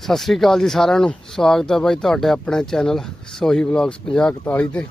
ਸਤਿ ਸ੍ਰੀ ਅਕਾਲ ਜੀ ਸਾਰਿਆਂ ਨੂੰ। ਸਵਾਗਤ ਹੈ ਬਾਈ ਤੁਹਾਡੇ ਆਪਣੇ ਚੈਨਲ ਸੋਹੀ ਵਲੌਗਸ 5041 ਤੇ।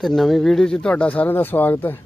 ਤੇ ਨਵੀਂ ਵੀਡੀਓ 'ਚ ਤੁਹਾਡਾ ਸਾਰਿਆਂ ਦਾ ਸਵਾਗਤ ਹੈ।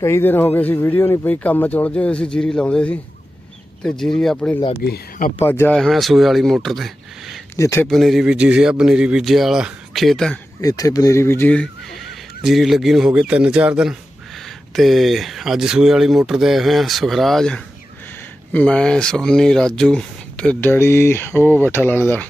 ਕਈ ਦਿਨ ਹੋ ਗਏ ਸੀ, ਵੀਡੀਓ ਨਹੀਂ ਪਈ, ਕੰਮ ਚ ਉਲਝੇ ਹੋਏ ਸੀ, ਜੀਰੀ ਲਾਉਂਦੇ ਸੀ। ਤੇ ਜੀਰੀ ਆਪਣੀ ਲੱਗ ਗਈ। ਆਪਾਂ ਅੱਜ ਆਏ ਹੋਏ ਹਾਂ ਸੂਏ ਵਾਲੀ ਮੋਟਰ ਤੇ, ਜਿੱਥੇ ਪਨੀਰੀ ਬੀਜੀ ਸੀ। ਆ ਪਨੀਰੀ ਬੀਜੇ ਵਾਲਾ ਖੇਤ ਹੈ। ਇੱਥੇ ਪਨੀਰੀ ਬੀਜੀ ਜੀਰੀ ਲੱਗੀ ਨੂੰ ਹੋ ਗਏ 3-4 ਦਿਨ। ਤੇ ਅੱਜ ਸੂਏ ਵਾਲੀ ਮੋਟਰ ਤੇ ਆਏ ਹੋਏ ਹਾਂ ਸੁਖਰਾਜ। ਮੈਂ, ਸੋਨੀ, ਰਾਜੂ ਤੇ ਡੈਡੀ ਉਹ ਬੈਠਾ ਲਾਣੇਦਾਰ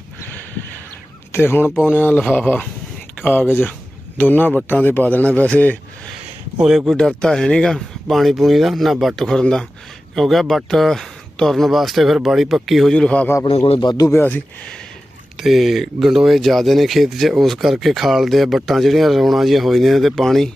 ਤੇ ਹੁਣ ਪਾਉਣੇ ਆ ਲਫਾਫਾ, ਕਾਗਜ਼, ਦੋਨਾਂ ਵੱਟਾਂ ਤੇ ਪਾ ਦੇਣਾ। ਵੈਸੇ ਉਰੇ ਕੋਈ ਡਰ ਤਾਂ ਹੈ ਨਹੀਂਗਾ ਪਾਣੀ ਪੂਣੀ ਦਾ, ਨਾ ਵੱਟ ਖੁਰਨ ਦਾ। ਕਿਉਂਕਿ ਆਹ ਵੱਟ ਤੁਰਨ ਵਾਸਤੇ ਫਿਰ ਬਾੜੀ ਪੱਕੀ ਹੋ ਜੂ, ਲਫਾਫਾ ਆਪਣੇ ਕੋਲੇ ਵਾਧੂ ਪਿਆ ਸੀ। ਤੇ ਗੰਡੋਏ ਜ਼ਿਆਦੇ ਨੇ ਖੇਤ 'ਚ, ਉਸ ਕਰਕੇ ਖਾਲਦੇ ਆ ਵੱਟਾਂ ਜਿਹੜੀਆਂ ਰੌਣਾ ਜਿਹੀਆਂ ਹੋ ਜਾਂਦੀਆਂ ਨੇ ਤੇ ਪਾਣੀ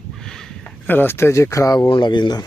ਰਸਤੇ 'ਚ ਖਰਾਬ ਹੋਣ ਲੱਗ ਜਾਂਦਾ।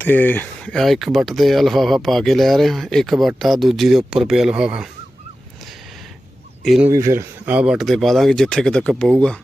ਤੇ ਆ ਇੱਕ ਬੱਟ ਤੇ ਲਫਾਫਾ ਪਾ ਕੇ ਲੈ ਰਹੇ ਹਾਂ। ਇੱਕ ਬੱਟ ਆ, ਦੂਜੀ ਦੇ ਉੱਪਰ ਪਿਆ ਲਫਾਫਾ। ਇਹਨੂੰ ਵੀ ਫਿਰ ਆਹ ਬੱਟ ਤੇ ਪਾ ਦਾਂਗੇ ਜਿੱਥੇ ਕਿ ਤੱਕ ਪਊਗਾ।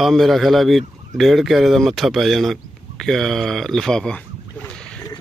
ਆ ਮੇਰਾ ਖਿਆਲ ਆ ਵੀ ਡੇਢ ਕਿਆਰੇ ਦਾ ਮੱਥਾ ਪੈ ਜਾਣਾ ਕਿਆ ਲਫਾਫਾ।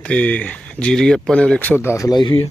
ਤੇ ਜੀਰੀ ਆਪਾਂ ਨੇ ਉਰੇ 110 ਲਾਈ ਹੋਈ ਹੈ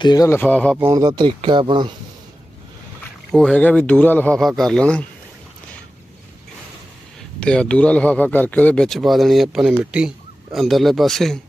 ਤੇ ਜਿਹੜਾ ਲਫਾਫਾ ਪਾਉਣ ਦਾ ਤਰੀਕਾ ਆਪਣਾ, ਉਹ ਹੈਗਾ ਵੀ ਦੂਰਾ ਲਫਾਫਾ ਕਰ ਲੈਣਾ। ਤੇ ਆ ਦੂਰਾ ਲਫਾਫਾ ਕਰਕੇ ਉਹਦੇ ਵਿੱਚ ਪਾ ਦੇਣੀ ਆਪਾਂ ਨੇ ਮਿੱਟੀ ਅੰਦਰਲੇ ਪਾਸੇ।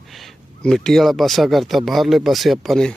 ਮਿੱਟੀ ਵਾਲਾ ਪਾਸਾ ਕਰਤਾ, ਬਾਹਰਲੇ ਪਾਸੇ ਆਪਾਂ ਨੇ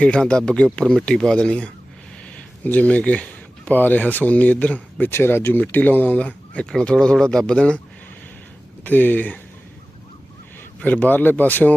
ਹੇਠਾਂ ਦੱਬ ਕੇ ਉੱਪਰ ਮਿੱਟੀ ਪਾ ਦੇਣੀ ਆ। ਜਿਵੇਂ ਕਿ ਪਾ ਰਿਹਾ ਸੋਨੀ ਇੱਧਰ, ਪਿੱਛੇ ਰਾਜੂ ਮਿੱਟੀ ਲਾਉਂਦਾ ਆਉਂਦਾ, ਇੱਕਣ ਥੋੜਾ ਥੋੜਾ ਦੱਬ ਦੇਣਾ। ਤੇ ਫਿਰ ਬਾਹਰਲੇ ਪਾਸਿਓਂ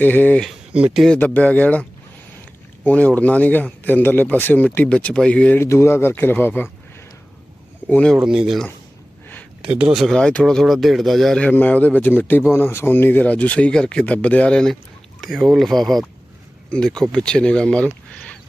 ਇਹ ਮਿੱਟੀ ਨੇ ਦੱਬਿਆ ਗਿਆ ਜਿਹੜਾ, ਉਹਨੇ ਉੜਨਾ ਨਹੀਂਗਾ ਤੇ ਅੰਦਰਲੇ ਪਾਸੇ ਮਿੱਟੀ ਵਿੱਚ ਪਾਈ ਹੋਈ ਹੈ ਜਿਹੜੀ ਦੂਰਾ ਕਰਕੇ ਲਫਾਫਾ, ਉਹਨੇ ਉੜ ਨਹੀਂ ਦੇਣਾ। ਤੇ ਇਧਰੋਂ ਸਖਰਾਜ ਥੋੜਾ ਥੋੜਾ ਢੇੜਦਾ ਜਾ ਰਿਹਾ। ਮੈਂ ਉਹਦੇ ਵਿੱਚ ਮਿੱਟੀ ਪਾਉਣਾ, ਸੋਨੀ ਤੇ ਰਾਜੂ ਸਹੀ ਕਰਕੇ ਦੱਬਦੇ ਆ ਰਹੇ ਨੇ ਤੇ ਉਹ ਲਫਾਫਾ ਦੇਖੋ ਪਿੱਛੇ ਨਿਗਾਹ ਮਾਰੋ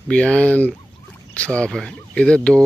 ਵੀ ਐਨ ਸਾਫ਼ ਹੈ। ਇਹਦੇ ਦੋ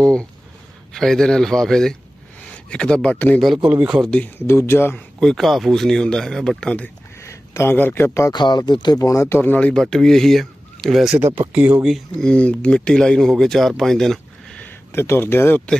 ਫਾਇਦੇ ਨੇ ਲਫਾਫੇ ਦੇ। ਇੱਕ ਤਾਂ ਬੱਟ ਨਹੀਂ ਬਿਲਕੁਲ ਵੀ ਖੁਰਦੀ, ਦੂਜਾ ਕੋਈ ਘਾਹ ਫੂਸ ਨਹੀਂ ਹੁੰਦਾ ਹੈਗਾ ਬੱਟਾਂ ਤੇ। ਤਾਂ ਕਰਕੇ ਆਪਾਂ ਖਾਲ ਦੇ ਉੱਤੇ ਪਾਉਣਾ, ਤੁਰਨ ਵਾਲੀ ਬੱਟ ਵੀ ਇਹੀ ਹੈ। ਵੈਸੇ ਤਾਂ ਪੱਕੀ ਹੋ ਗਈ ਮਿੱਟੀ ਲਾਈ ਨੂੰ ਹੋ ਗਏ 4-5 ਦਿਨ ਤੇ ਤੁਰਦੇ ਆ ਦੇ ਉੱਤੇ।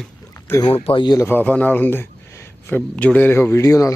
ਤੇ ਹੁਣ ਪਾਈਏ ਲਫਾਫਾ ਨਾਲ ਹੁੰਦੇ। ਫਿਰ ਜੁੜੇ ਰਹੋ ਵੀਡੀਓ ਨਾਲ।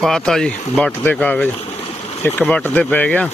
ਪਾਤਾ ਜੀ ਬੱਟ ਤੇ ਕਾਗਜ਼। ਇੱਕ ਬੱਟ ਤੇ ਪੈ ਗਿਆ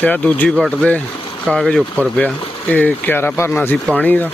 ਤੇ ਆ ਦੂਜੀ ਬੱਟ ਤੇ ਕਾਗਜ਼ ਉੱਪਰ ਪਿਆ। ਇਹ ਕਿਆਰਾ ਭਰਨਾ ਸੀ ਪਾਣੀ ਦਾ।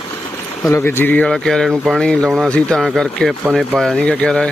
ਮਤਲਬ ਕਿ ਜੀਰੀ ਵਾਲਾ ਕਿਆਰੇ ਨੂੰ ਪਾਣੀ ਲਾਉਣਾ ਸੀ ਤਾਂ ਕਰਕੇ ਆਪਾਂ ਨੇ ਪਾਇਆ ਨਹੀਂਗਾ ਕਿਆਰਾ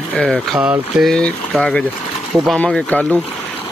ਖਾਲ ਤੇ ਕਾਗਜ਼। ਉਹ ਪਾਵਾਂਗੇ ਕੱਲ ਨੂੰ।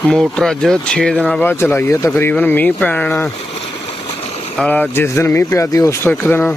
ਮੋਟਰ ਅੱਜ 6 ਦਿਨਾਂ ਬਾਅਦ ਚਲਾਈ ਹੈ। ਤਕਰੀਬਨ ਮੀਂਹ ਪੈਣ ਵਾਲਾ ਜਿਸ ਦਿਨ ਮੀਂਹ ਪਿਆ ਸੀ, ਉਸ ਤੋਂ ਇੱਕ ਦਿਨ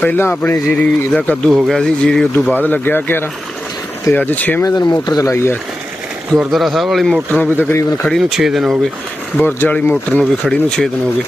ਪਹਿਲਾਂ ਆਪਣੀ ਜੀਰੀ ਦਾ ਕੱਦੂ ਹੋ ਗਿਆ ਸੀ, ਜੀਰੀ ਉਦੋਂ ਬਾਅਦ ਲੱਗਿਆ ਘੇਰਾ ਤੇ ਅੱਜ 6ਵੇਂ ਦਿਨ ਮੋਟਰ ਚਲਾਈ ਹੈ। ਗੁਰਦੁਆਰਾ ਸਾਹਿਬ ਵਾਲੀ ਮੋਟਰ ਨੂੰ ਵੀ ਤਕਰੀਬਨ ਖੜੀ ਨੂੰ 6 ਦਿਨ ਹੋ ਗਏ, ਬੁਰਜ ਵਾਲੀ ਮੋਟਰ ਨੂੰ ਵੀ ਖੜੀ ਨੂੰ 6 ਦਿਨ ਹੋ ਗਏ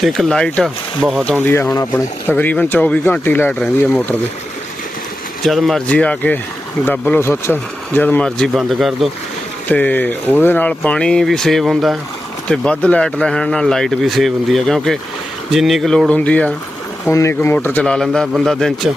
ਤੇ ਇੱਕ ਲਾਈਟ ਬਹੁਤ ਆਉਂਦੀ ਹੈ ਹੁਣ ਆਪਣੇ, ਤਕਰੀਬਨ 24 ਘੰਟੇ ਲਾਈਟ ਰਹਿੰਦੀ ਹੈ ਮੋਟਰ ਤੇ ਜਦ ਮਰਜ਼ੀ ਆ ਕੇ ਦੱਬ ਲਓ ਸੁੱਚ, ਜਦ ਮਰਜ਼ੀ ਬੰਦ ਕਰ ਦਿਓ ਤੇ ਉਹਦੇ ਨਾਲ ਪਾਣੀ ਵੀ ਸੇਵ ਹੁੰਦਾ ਤੇ ਵੱਧ ਲਾਈਟ ਰਹਿਣ ਨਾਲ ਲਾਈਟ ਵੀ ਸੇਵ ਹੁੰਦੀ ਹੈ ਕਿਉਂਕਿ ਜਿੰਨੀ ਕੁ ਲੋਡ ਹੁੰਦੀ ਆ ਉਨੀ ਕੁ ਮੋਟਰ ਚਲਾ ਲੈਂਦਾ ਬੰਦਾ ਦਿਨ 'ਚ।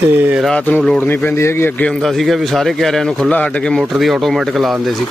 ਤੇ ਰਾਤ ਨੂੰ ਲੋਡ ਨਹੀਂ ਪੈਂਦੀ ਹੈਗੀ। ਅੱਗੇ ਹੁੰਦਾ ਸੀਗਾ ਵੀ ਸਾਰੇ ਕਿਆਰਿਆਂ ਨੂੰ ਖੁੱਲਾ ਛੱਡ ਕੇ ਮੋਟਰ ਦੀ ਆਟੋਮੈਟਿਕ ਲਾ ਦਿੰਦੇ ਸੀ।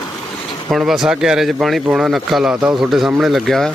ਹੁਣ ਬਸ ਆ ਕਿਆਰੇ 'ਚ ਪਾਣੀ ਪਾਉਣਾ, ਨੱਕਾ ਲਾਤਾ ਉਹ ਤੁਹਾਡੇ ਸਾਹਮਣੇ ਲੱਗਿਆ ਹੋਇਆ।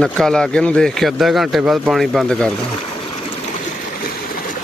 ਨੱਕਾ ਲਾ ਕੇ ਉਹਨੂੰ ਦੇਖ ਕੇ ਅੱਧਾ ਘੰਟੇ ਬਾਅਦ ਪਾਣੀ ਬੰਦ ਕਰ ਦਾਂ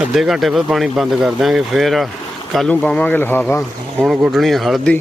ਅੱਧੇ ਘੰਟੇ ਬਾਅਦ ਪਾਣੀ ਬੰਦ ਕਰ ਦਾਂਗੇ ਫਿਰ ਕੱਲ ਨੂੰ ਪਾਵਾਂਗੇ ਲਿਫਾਫਾ। ਹੁਣ ਗੁੱਡਣੀ ਹਲਦੀ।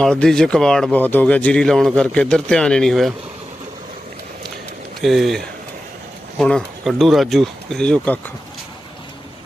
ਹਲਦੀ 'ਚ ਕਬਾੜ ਬਹੁਤ ਹੋ ਗਿਆ। ਜੀਰੀ ਲਾਉਣ ਕਰਕੇ ਇੱਧਰ ਧਿਆਨ ਹੀ ਨਹੀਂ ਹੋਇਆ। ਤੇ ਹੁਣ ਕੱਢੂ ਰਾਜੂ ਇਹ ਜੋ ਕੱਖ।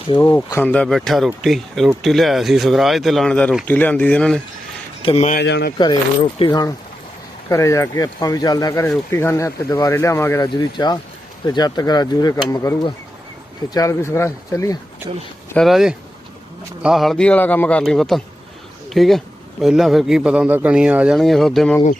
ਤੇ ਉਹ ਖਾਂਦਾ ਬੈਠਾ ਰੋਟੀ ਰੋਟੀ ਲਿਆਇਆ ਸੀ ਸਗਰਾਜ ਤੇ ਲਾਣ ਦਾ ਰੋਟੀ ਲਿਆਂਦੀ ਸੀ ਇਹਨਾਂ ਨੇ। ਤੇ ਮੈਂ ਜਾਣਾ ਘਰੇ ਹੁਣ ਰੋਟੀ ਖਾਣ। ਘਰੇ ਜਾ ਕੇ ਆਪਾਂ ਵੀ ਚੱਲਦੇ ਆ ਘਰੇ ਰੋਟੀ ਖਾਣੇ ਆ ਤੇ ਦੁਬਾਰੇ ਲਿਆਵਾਂਗੇ ਰਾਜੂ ਦੀ ਚਾਹ ਤੇ ਜਦ ਤੱਕ ਰਾਜੂ ਦੇ ਕੰਮ ਕਰੂਗਾ। ਤੇ ਚੱਲ ਵੀ ਸਗਰਾਜ ਚੱਲੀਏ? ਚਲ। ਚੱਲ ਰਾਜੇ ਆ ਹਲਦੀ ਵਾਲਾ ਕੰਮ ਕਰ ਲਈ ਪੁੱਤ। ਠੀਕ ਹੈ? ਪਹਿਲਾਂ ਫਿਰ ਕੀ ਪਤਾ ਹੁੰਦਾ ਕਣੀਆਂ ਆ ਜਾਣਗੀਆਂ ਫਿਰ ਉਹਦੇ ਵਾਂਗੂ।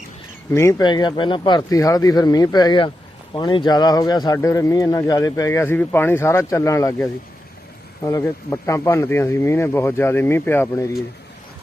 ਮੀਂਹ ਪੈ ਗਿਆ ਪਹਿਲਾਂ ਭਰਤੀ ਹਲਦੀ ਫਿਰ ਮੀਂਹ ਪੈ ਗਿਆ। ਪਾਣੀ ਜ਼ਿਆਦਾ ਹੋ ਗਿਆ, ਸਾਡੇ ਉਰੇ ਮੀਂਹ ਇੰਨਾ ਜ਼ਿਆਦਾ ਪੈ ਗਿਆ ਸੀ ਵੀ ਪਾਣੀ ਸਾਰਾ ਚੱਲਣ ਲੱਗ ਗਿਆ ਸੀ। ਮਤਲਬ ਕਿ ਬੱਟਾਂ ਭੰਨਤੀਆਂ ਸੀ, ਮੀਂਹ ਨੇ ਬਹੁਤ ਜ਼ਿਆਦਾ ਮੀਂਹ ਪਿਆ ਆਪਣੇ ਏਰੀਏ 'ਚ।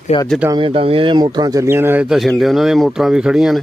ਤੇ ਅੱਜ ਟਾਵੀਆਂ ਟਾਵੀਆਂ ਜਾਂ ਮੋਟਰਾਂ ਚੱਲੀਆਂ ਨੇ, ਹਜੇ ਤਾਂ ਛਿੰਦੇ ਉਹਨਾਂ ਦੀਆਂ ਮੋਟਰਾਂ ਵੀ ਖੜੀਆਂ ਨੇ।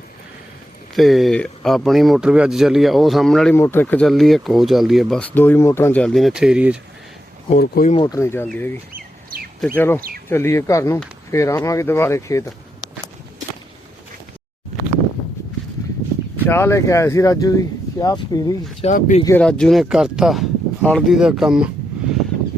ਤੇ ਆਪਣੀ ਮੋਟਰ ਵੀ ਅੱਜ ਚੱਲੀ ਆ, ਉਹ ਸਾਹਮਣੇ ਵਾਲੀ ਮੋਟਰ ਇੱਕ ਚੱਲਦੀ ਹੈ ਇੱਕ ਉਹ ਚੱਲਦੀ ਹੈ ਬਸ ਦੋ ਹੀ ਮੋਟਰਾਂ ਚੱਲਦੀਆਂ ਨੇ ਇੱਥੇ ਏਰੀਏ 'ਚ। ਹੋਰ ਕੋਈ ਮੋਟਰ ਨਹੀਂ ਚੱਲਦੀ ਹੈਗੀ। ਤੇ ਚਲੋ, ਚੱਲੀਏ ਘਰ ਨੂੰ, ਫੇਰ ਆਵਾਂਗੇ ਦੁਬਾਰੇ ਖੇਤ। ਚਾਹ ਲੈ ਕੇ ਆਏ ਸੀ ਰਾਜੂ ਦੀ। ਚਾਹ ਪੀ ਲਈ। ਚਾਹ ਪੀ ਕੇ ਰਾਜੂ ਨੇ ਕਰਤਾ ਹਲਦੀ ਦਾ ਕੰਮ।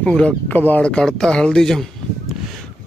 ਪੂਰਾ ਕਬਾੜ ਕੱਢਤਾ ਹਲਦੀ ਚੋਂ।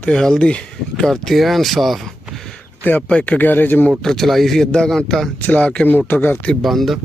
ਤੇ ਹਲਦੀ ਕਰਤੀ ਐਨ ਸਾਫ਼ ਤੇ ਆਪਾਂ ਇੱਕ ਗੈਰੇਜ ਮੋਟਰ ਚਲਾਈ ਸੀ ਅੱਧਾ ਘੰਟਾ। ਚਲਾ ਕੇ ਮੋਟਰ ਕਰਤੀ ਬੰਦ।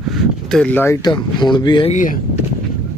ਤੇ ਲਾਈਟ ਹੁਣ ਵੀ ਹੈਗੀ ਆ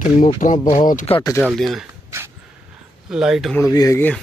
ਤੇ ਮੋਟਰਾਂ ਬਹੁਤ ਘੱਟ ਚੱਲਦੀਆਂ ਨੇ। ਲਾਈਟ ਹੁਣ ਵੀ ਹੈਗੀ ਆ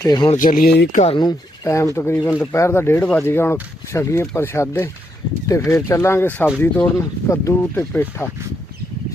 ਤੇ ਹੁਣ ਚਲੀਏ ਜੀ ਘਰ ਨੂੰ। ਟਾਈਮ ਤਕਰੀਬਨ ਦੁਪਹਿਰ ਦਾ 1:30 ਵਜ ਗਿਆ। ਹੁਣ ਛਕੀਏ ਪ੍ਰਸ਼ਾਦੇ। ਤੇ ਫਿਰ ਚੱਲਾਂਗੇ ਸਬਜ਼ੀ ਤੋੜਨ, ਕੱਦੂ ਤੇ ਪੇਠਾ।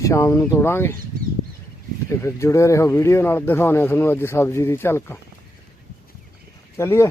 ਸ਼ਾਮ ਨੂੰ ਤੋੜਾਂਗੇ। ਤੇ ਫਿਰ ਜੁੜੇ ਰਹੋ ਵੀਡੀਓ ਨਾਲ, ਦਿਖਾਉਂਦੇ ਆ ਤੁਹਾਨੂੰ ਅੱਜ ਸਬਜ਼ੀ ਦੀ ਝਲਕ। ਚੱਲੀਏ?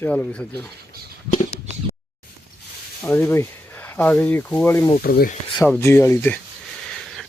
ਚਲ ਵੀ ਸੱਜਣ। ਹਾਂਜੀ ਬਈ, ਆ ਗਈ ਜੀ ਖੂਹ ਵਾਲੀ ਮੋਟਰ ਦੇ, ਸਬਜ਼ੀ ਵਾਲੀ ਤੇ।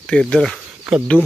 ਤੇ ਇੱਧਰ ਕੱਦੂ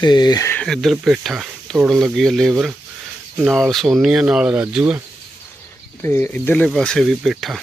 ਤੇ ਇੱਧਰ ਪੇਠਾ ਤੋੜਨ ਲੱਗੀ ਆ ਲੇਬਰ। ਨਾਲ ਸੋਨੀ ਆ ਨਾਲ ਰਾਜੂ ਆ। ਤੇ ਇੱਧਰਲੇ ਪਾਸੇ ਵੀ ਪੇਠਾ।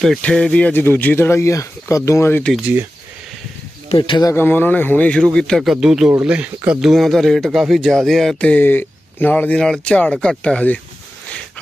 ਪੇਠੇ ਦੀ ਅੱਜ ਦੂਜੀ ਤੜਾਈ ਆ, ਕੱਦੂਆਂ ਦੀ ਤੀਜੀ ਆ। ਪੇਠੇ ਦਾ ਕੰਮ ਉਹਨਾਂ ਨੇ ਹੁਣੇ ਸ਼ੁਰੂ ਕੀਤਾ, ਕੱਦੂ ਤੋੜ ਲਏ। ਕੱਦੂਆਂ ਦਾ ਰੇਟ ਕਾਫੀ ਜ਼ਿਆਦਾ ਹੈ ਤੇ ਨਾਲ ਦੀ ਨਾਲ ਝਾੜ ਘੱਟ ਹੈ ਹਜੇ।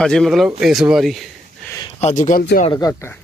ਹਜੇ ਮਤਲਬ ਇਸ ਵਾਰੀ ਅੱਜ ਕੱਲ ਝਾੜ ਘੱਟ ਹੈ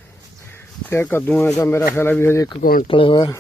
ਤੇ ਇਹ ਕੱਦੂਆਂ ਦਾ ਮੇਰਾ ਖਿਆਲ ਹੈ ਵੀ ਹਜੇ ਇੱਕ ਕੁਇੰਟਲ ਹੋਇਆ।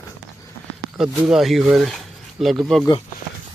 ਕੱਦੂ ਦਾ ਆਹੀ ਹੋਏ ਨੇ ਲਗਭਗ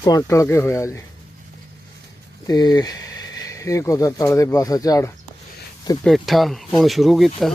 ਕੁਇੰਟਲ ਕੇ ਹੋਇਆ ਜੀ। ਤੇ ਇਹ ਕੁਦਰਤ ਵਾਲੇ ਦੇ ਬਾਸਾ ਝਾੜ। ਤੇ ਪੇਠਾ ਹੁਣ ਸ਼ੁਰੂ ਕੀਤਾ।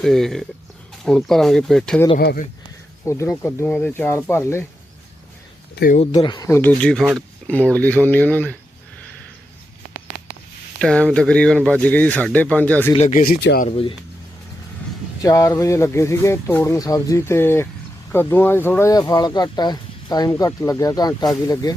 ਤੇ ਹੁਣ ਭਰਾਂਗੇ ਪੇਠੇ ਦੇ ਲਫਾਫੇ। ਉਧਰੋਂ ਕੱਦੂਆਂ ਦੇ ਚਾਰ ਭਰ ਲਏ। ਤੇ ਉਧਰ ਹੁਣ ਦੂਜੀ ਫਾਂਟ ਮੋੜ ਲਈ ਸੋਨੀ ਉਹਨਾਂ ਨੇ। ਟਾਈਮ ਤਕਰੀਬਨ ਵੱਜ ਗਈ 5:30 ਅਸੀਂ ਲੱਗੇ ਸੀ 4 ਵਜੇ। 4 ਵਜੇ ਲੱਗੇ ਸੀਗੇ ਤੋੜਨ ਸਬਜ਼ੀ ਤੇ ਕੱਦੂਆਂ 'ਚ ਥੋੜਾ ਜਿਹਾ ਫਲ ਘੱਟ ਹੈ ਟਾਈਮ ਘੱਟ ਲੱਗਿਆ, ਘੰਟਾ ਕੀ ਲੱਗਿਆ।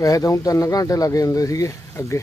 ਵੈਸੇ ਤਾਂ ਹੁਣ 3 ਘੰਟੇ ਲੱਗ ਜਾਂਦੇ ਸੀਗੇ ਅੱਗੇ।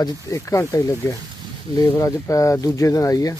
ਅੱਜ 1 ਘੰਟਾ ਹੀ ਲੱਗਿਆ। ਲੇਬਰ ਅੱਜ ਪੈ- ਦੂਜੇ ਦਿਨ ਆਈ ਹੈ।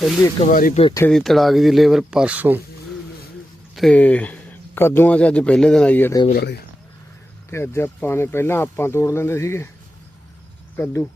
ਪਹਿਲੀ ਇੱਕ ਵਾਰੀ ਪੇਠੇ ਦੀ ਤੜਾਕ ਦੀ ਲੇਬਰ ਪਰਸੋਂ। ਤੇ ਕੱਦੂਆਂ 'ਚ ਅੱਜ ਪਹਿਲੇ ਦਿਨ ਆਈ ਹੈ ਲੇਬਰ ਵਾਲੇ। ਤੇ ਅੱਜ ਆਪਾਂ ਨੇ ਪਹਿਲਾਂ ਆਪਾਂ ਤੋੜ ਲੈਂਦੇ ਸੀਗੇ, ਕੱਦੂ।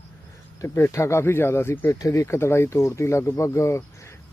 ਤੇ ਪੇਠਾ ਕਾਫੀ ਜ਼ਿਆਦਾ ਸੀ। ਪੇਠੇ ਦੀ ਇੱਕ ਤੜਾਈ ਤੋੜਤੀ ਲਗਭਗ,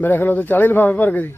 ਮੇਰੇ ਖਿਆਲ ਉਹਦੇ 40 ਲਿਫਾਫੇ ਭਰ ਗਏ ਸੀ।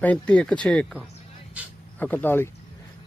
35 1 6 1 41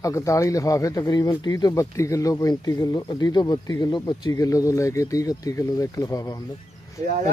41 ਲਿਫਾਫੇ ਤਕਰੀਬਨ 30 ਤੋਂ 32 ਕਿਲੋ 35 ਕਿਲੋ 30 ਤੋਂ 32 ਕਿਲੋ 25 ਕਿਲੋ ਤੋਂ ਲੈ ਕੇ 30 31 ਕਿਲੋ ਦਾ ਇੱਕ ਲਿਫਾਫਾ ਹੁੰਦਾ।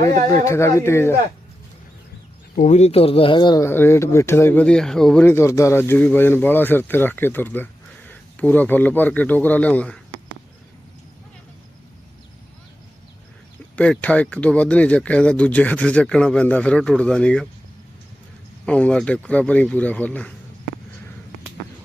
ਰੇਟ ਪੇਠੇ ਦਾ ਵੀ ਤੇਜ਼ ਆ। ਉਹ ਵੀ ਨਹੀਂ ਤੁਰਦਾ ਹੈਗਾ ਰੇਟ ਪੇਠੇ ਦਾ ਵੀ ਵਧੀਆ। ਉਹ ਵੀ ਨਹੀਂ ਤੁਰਦਾ ਰਾਜੂ ਵੀ ਵਜਨ ਬਾਹਲਾ ਸਿਰ ਤੇ ਰੱਖ ਕੇ ਤੁਰਦਾ। ਪੂਰਾ ਫੁੱਲ ਭਰ ਕੇ ਟੋਕਰਾ ਲਿਆਉਂਦਾ। ਪੇਠਾ ਇੱਕ ਤੋਂ ਵੱਧ ਨਹੀਂ ਚੱਕਿਆ ਇਹਦਾ ਦੂਜੇ ਹੱਥ ਚੱਕਣਾ ਪੈਂਦਾ ਫਿਰ ਉਹ ਟੁੱਟਦਾ ਨਹੀਂਗਾ ਆਉਂਦਾ ਟੋਕਰਾ ਭਰੀ ਪੂਰਾ ਫੁੱਲ।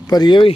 ਭਰੀਏ ਵੀ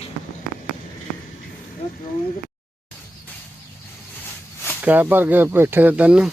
ਕਹਿ ਭਰ ਕੇ ਪੇਠੇ ਦੇ ਤਿੰਨ।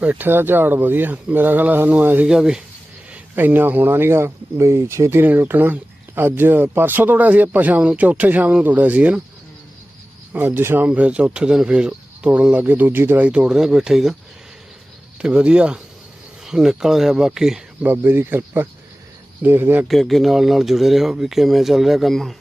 ਪੇਠੇ ਦਾ ਝਾੜ ਵਧੀਆ। ਮੇਰਾ ਖਿਆਲ ਸਾਨੂੰ ਐ ਸੀਗਾ ਵੀ ਇੰਨਾ ਹੋਣਾ ਨਹੀਂਗਾ ਬਈ ਛੇਤੀ ਨਹੀਂ ਟੁੱਟਣਾ ਅੱਜ ਪਰਸੋਂ ਤੋੜਿਆ ਸੀ ਆਪਾਂ ਸ਼ਾਮ ਨੂੰ, ਚੌਥੇ ਸ਼ਾਮ ਨੂੰ ਤੋੜਿਆ ਸੀ ਹਨ। ਅੱਜ ਸ਼ਾਮ ਫਿਰ ਚੌਥੇ ਦਿਨ ਫਿਰ ਤੋੜਨ ਲੱਗੇ ਦੂਜੀ ਤਰਾਈ ਤੋੜ ਰਹੇ ਆ ਪੇਠੇ ਦਾ ਤੇ ਵਧੀਆ ਨਿਕਲ ਰਿਹਾ ਬਾਕੀ ਬਾਬੇ ਦੀ ਕਿਰਪਾ। ਦੇਖਦੇ ਹਾਂ ਅੱਗੇ ਅੱਗੇ ਨਾਲ ਨਾਲ ਜੁੜੇ ਰਹੋ ਵੀ ਕਿਵੇਂ ਚੱਲ ਰਿਹਾ ਕੰਮ।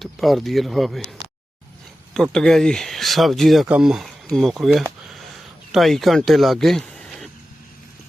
ਤੇ ਭਰ ਦਈਏ ਲਿਫਾਫੇ। ਟੁੱਟ ਗਿਆ ਜੀ, ਸਬਜ਼ੀ ਦਾ ਕੰਮ ਮੁੱਕ ਗਿਆ। 2.5 ਘੰਟੇ ਲੱਗ ਗਏ।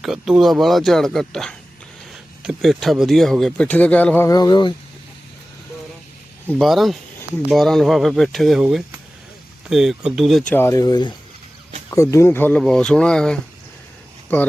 ਕੱਦੂ ਦਾ ਬੜਾ ਝਾੜ ਕੱਟਾ ਤੇ ਪੇਠਾ ਵਧੀਆ ਹੋ ਗਿਆ। ਪੇਠੇ ਦੇ ਕੈ ਲਿਫਾਫੇ ਹੋ ਗਏ ਓਏ? 12 12 ਲਿਫਾਫੇ ਪੇਠੇ ਦੇ ਹੋ ਗਏ। ਤੇ ਕੱਦੂ ਦੇ ਚਾਰੇ ਹੋਏ ਨੇ। ਕੱਦੂ ਨੂੰ ਫੁੱਲ ਬਹੁਤ ਸੋਹਣਾ ਆਇਆ ਹੋਇਆ। ਪਰ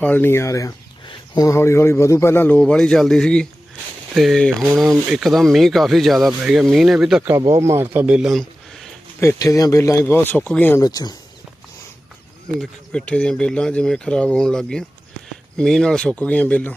ਫਲ ਨਹੀਂ ਆ ਰਿਹਾ। ਹੁਣ ਹੌਲੀ ਹੌਲੀ ਵਧੂ। ਪਹਿਲਾਂ ਲੋ ਵਾਲੀ ਚੱਲਦੀ ਸੀਗੀ ਤੇ ਹੁਣ ਇੱਕਦਮ ਮੀਂਹ ਕਾਫੀ ਜ਼ਿਆਦਾ ਪੈ ਗਿਆ। ਮੀਂਹ ਨੇ ਵੀ ਧੱਕਾ ਬਹੁਤ ਮਾਰਤਾ ਬੇਲਾਂ ਨੂੰ। ਪੇਠੇ ਦੀਆਂ ਬੇਲਾਂ ਵੀ ਬਹੁਤ ਸੁੱਕ ਗਈਆਂ ਵਿੱਚ। ਦੇਖੋ, ਪੇਠੇ ਦੀਆਂ ਬੇਲਾਂ ਜਿਵੇਂ ਖਰਾਬ ਹੋਣ ਲੱਗ ਗਈਆਂ। ਮੀਂਹ ਨਾਲ ਸੁੱਕ ਗਈਆਂ ਬੇਲਾਂ।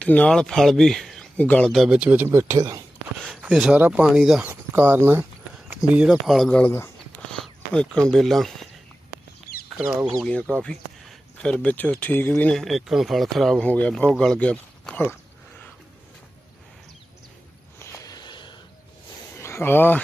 ਤੇ ਨਾਲ ਫਲ ਵੀ ਗਲਦਾ ਵਿੱਚ ਵਿੱਚ ਪੇਠੇ ਦਾ। ਇਹ ਸਾਰਾ ਪਾਣੀ ਦਾ ਕਾਰਨ ਹੈ ਵੀ ਜਿਹੜਾ ਫਲ ਗਲਦਾ। ਇੱਕ ਬੇਲਾਂ ਖਰਾਬ ਹੋ ਗਈਆਂ ਕਾਫੀ। ਫਿਰ ਵਿੱਚ ਠੀਕ ਵੀ ਨੇ, ਇੱਕ ਇੱਕਣ ਫਲ ਖਰਾਬ ਹੋ ਗਿਆ, ਬਹੁਤ ਗਲ ਗਿਆ ਫਲ। ਆ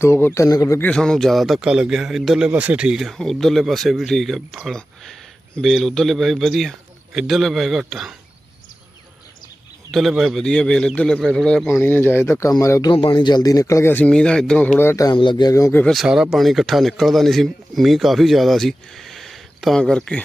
ਦੋ ਕੋ, ਤਿੰਨ ਕੁ ਵਿੱਗੇ ਸਾਨੂੰ ਜ਼ਿਆਦਾ ਧੱਕਾ ਲੱਗਿਆ। ਇਧਰਲੇ ਪਾਸੇ ਠੀਕ ਹੈ ਉਧਰਲੇ ਪਾਸੇ ਵੀ ਠੀਕ ਹੈ ਫਲ। ਬੇਲ ਉਧਰਲੇ ਪਾਸੇ ਵਧੀਆ, ਇਧਰਲੇ ਪਾਸੇ ਘੱਟ ਆ। ਉਧਰਲੇ ਪਾਸੇ ਵਧੀਆ ਬੇਲ ਇਧਰਲੇ ਪਾਸੇ ਥੋੜਾ ਜਿਹਾ ਪਾਣੀ ਨੇ ਜਾਇ ਧੱਕਾ ਮਾਰਿਆ ਉਧਰੋਂ ਪਾਣੀ ਜਲਦੀ ਨਿਕਲ ਗਿਆ ਸੀ, ਮੀਂਹ ਦਾ ਇਧਰੋਂ ਥੋੜਾ ਜਿਹਾ ਟਾਈਮ ਲੱਗਿਆ ਕਿਉਂਕਿ ਫਿਰ ਸਾਰਾ ਪਾਣੀ ਇਕੱਠਾ ਨਿਕਲਦਾ ਨਹੀਂ ਸੀ, ਮੀਂਹ ਕਾਫੀ ਜ਼ਿਆਦਾ ਸੀ। ਤਾਂ ਕਰਕੇ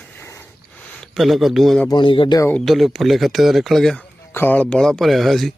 ਪਹਿਲਾਂ ਕੱਦੂਆਂ ਦਾ ਪਾਣੀ ਕੱਢਿਆ, ਉਧਰਲੇ ਉੱਪਰਲੇ ਖੱਤੇ ਦਾ ਨਿਕਲ ਗਿਆ, ਖਾਲ ਬਾਲਾ ਭਰਿਆ ਹੋਇਆ ਸੀ,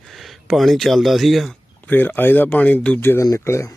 ਪਾਣੀ ਚੱਲਦਾ ਸੀਗਾ, ਫਿਰ ਆਏ ਦਾ ਪਾਣੀ ਦੂਜੇ ਦਿਨ ਨਿਕਲਿਆ।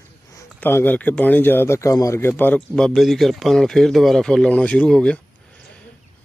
ਤਾਂ ਕਰਕੇ ਪਾਣੀ ਜ਼ਿਆਦਾ ਧੱਕਾ ਮਾਰ ਗਿਆ, ਪਰ ਬਾਬੇ ਦੀ ਕਿਰਪਾ ਨਾਲ ਫੇਰ ਦੁਬਾਰਾ ਫੁੱਲ ਆਉਣਾ ਸ਼ੁਰੂ ਹੋ ਗਿਆ।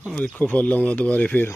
ਆਹ ਦੇਖੋ ਫੁੱਲ ਆਉਂਦਾ ਦੁਬਾਰੇ ਫੇਰ।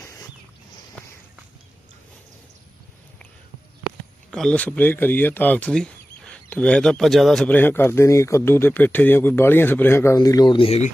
ਕੱਲ ਸਪਰੇਅ ਕਰੀ ਹੈ ਤਾਕਤ ਦੀ। ਤੇ ਵੈਸੇ ਤਾਂ ਆਪਾਂ ਜ਼ਿਆਦਾ ਸਪਰੇਹਾਂ ਕਰਦੇ ਨਹੀਂ ਕੱਦੂ ਤੇ ਪੇਠੇ ਦੀਆਂ ਕੋਈ ਬਾਹਲੀਆਂ ਸਪਰੇਹਾਂ ਕਰਨ ਦੀ ਲੋੜ ਨਹੀਂ ਹੈਗੀ।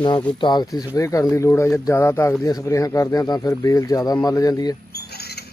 ਨਾ ਕੋਈ ਤਾਕਤ ਦੀ ਸਪਰੇਅ ਕਰਨ ਦੀ ਲੋੜ ਹੈ ਜਾਂ ਜ਼ਿਆਦਾ ਤਾਕਤ ਦੀਆਂ ਸਪਰੇਹਾਂ ਕਰਦੇ ਆ ਤਾਂ ਫਿਰ ਬੇਲ ਜ਼ਿਆਦਾ ਮੱਲ ਜਾਂਦੀ ਹੈ।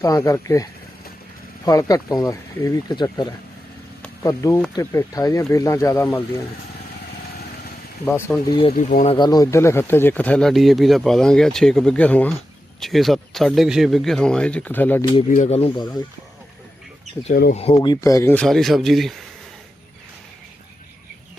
ਤਾਂ ਕਰਕੇ ਫਲ ਘੱਟ ਆਉਂਦਾ, ਇਹ ਵੀ ਇੱਕ ਚੱਕਰ ਹੈ। ਕੱਦੂ ਤੇ ਪੇਠਾ, ਇਹਦੀਆਂ ਬੇਲਾਂ ਜ਼ਿਆਦਾ ਮਲਦੀਆਂ ਨੇ। ਬਸ ਹੁਣ ਡੀਏਪੀ ਪਾਉਣਾ ਕੱਲ ਨੂੰ ਇੱਧਰਲੇ ਖੱਤੇ 'ਚ ਇੱਕ ਥੈਲਾ ਡੀਏਪੀ ਦਾ ਪਾ ਦਾਂਗੇ 6 ਕੁ ਬਿੱਗੇ ਥੋਂ 6 7 6.5 ਬਿੱਗੇ ਥਾਂ ਇਹ 'ਚ ਇੱਕ ਥੈਲਾ ਡੀਏਪੀ ਦਾ ਕੱਲ ਨੂੰ ਪਾ ਦਾਂਗੇ। ਤੇ ਚਲੋ ਹੋ ਗਈ ਪੈਕਿੰਗ ਸਾਰੀ ਸਬਜ਼ੀ ਦੀ।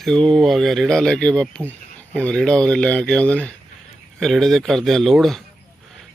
ਤੇ ਉਹ ਆ ਗਿਆ ਰੇੜਾ ਲੈ ਕੇ ਬਾਪੂ। ਹੁਣ ਰੇੜਾ ਉਹਦੇ ਲੈ ਕੇ ਆਉਂਦੇ ਨੇ। ਫਿਰ ਰੇੜੇ ਦੇ ਕਰਦੇ ਆ ਲੋਡ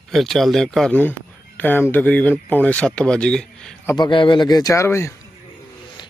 ਫਿਰ ਚੱਲਦੇ ਆ ਘਰ ਨੂੰ। ਟਾਈਮ ਤਕਰੀਬਨ ਪੌਣੇ 7 ਵੱਜ ਗਏ। ਆਪਾਂ ਕਿਹ ਵੇ ਲੱਗੇ 4 ਵਜੇ?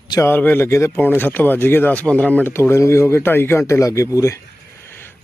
4 ਵਜੇ ਲੱਗੇ ਤੇ ਪੌਣੇ 7 ਵੱਜ ਗਏ। 10-15 ਮਿੰਟ ਤੋੜੇ ਨੂੰ ਵੀ ਹੋ ਗਏ। 2.5 ਘੰਟੇ ਲੱਗ ਗਏ ਪੂਰੇ।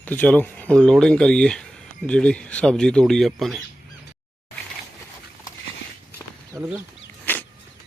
ਤੇ ਚਲੋ ਹੁਣ ਲੋਡਿੰਗ ਕਰੀਏ ਜਿਹੜੀ ਸਬਜ਼ੀ ਤੋੜੀ ਆਪਾਂ ਨੇ। ਚੱਲ ਗਿਆ।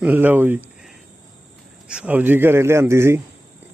ਲਓ ਜੀ, ਸਬਜ਼ੀ ਘਰੇ ਲਿਆਂਦੀ ਸੀ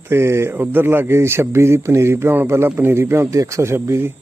ਤੇ ਉਧਰ ਲੱਗੇ 26 ਦੀ ਪਨੀਰੀ ਭਿਉਣ, ਪਹਿਲਾਂ ਪਨੀਰੀ ਭਿਉਂਤੀ 126 ਦੀ,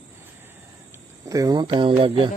ਤੇ ਹੁਣ ਟਾਈਮ ਲੱਗ ਗਿਆ।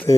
ਤੇ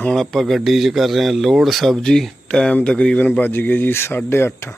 ਹੁਣ ਆਪਾਂ ਗੱਡੀ 'ਚ ਕਰ ਰਹੇ ਹਾਂ ਲੋਡ ਸਬਜ਼ੀ ਟਾਈਮ ਤਕਰੀਬਨ ਵੱਜ ਗਏ ਜੀ 8:30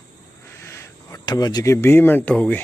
8 ਵੱਜ ਕੇ 20 ਮਿੰਟ ਹੋ ਗਏ।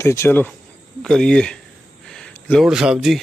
ਤੇ ਚਲੋ ਕਰੀਏ ਲੋਡ ਸਬਜ਼ੀ।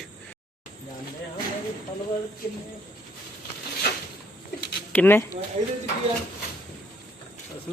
ਕਿੰਨੇ?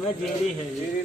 इसमें जीरी है जीरी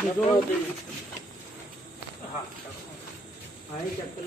भिगो हाँ चख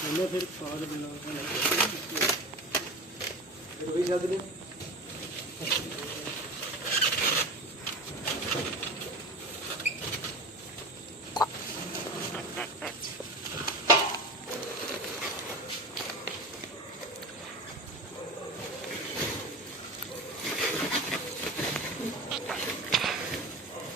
चलो फिर स्वाद मिला।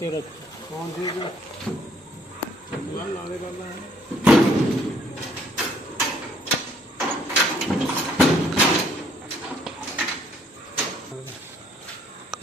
ਤੇ ਰੱਖ। ਕੌਣ ਜੀ?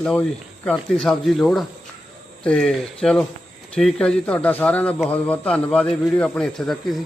ਲਓ ਜੀ ਕਰਤੀ ਸਬਜ਼ੀ ਲੋੜ। ਤੇ ਚਲੋ ਠੀਕ ਹੈ ਜੀ ਤੁਹਾਡਾ ਸਾਰਿਆਂ ਦਾ ਬਹੁਤ ਬਹੁਤ ਧੰਨਵਾਦ। ਇਹ ਵੀਡੀਓ ਆਪਣੇ ਇੱਥੇ ਤੱਕ ਹੀ ਸੀ।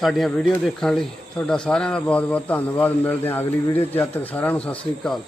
ਸਾਡੀਆਂ ਵੀਡੀਓ ਦੇਖਣ ਲਈ ਤੁਹਾਡਾ ਸਾਰਿਆਂ ਦਾ ਬਹੁਤ ਬਹੁਤ ਧੰਨਵਾਦ। ਮਿਲਦੇ ਹਾਂ ਅਗਲੀ ਵੀਡੀਓ 'ਚ। ਜਦ ਤੱਕ ਸਾਰਿਆਂ ਨੂੰ ਸਤਿ ਸ੍ਰੀ ਅਕਾਲ।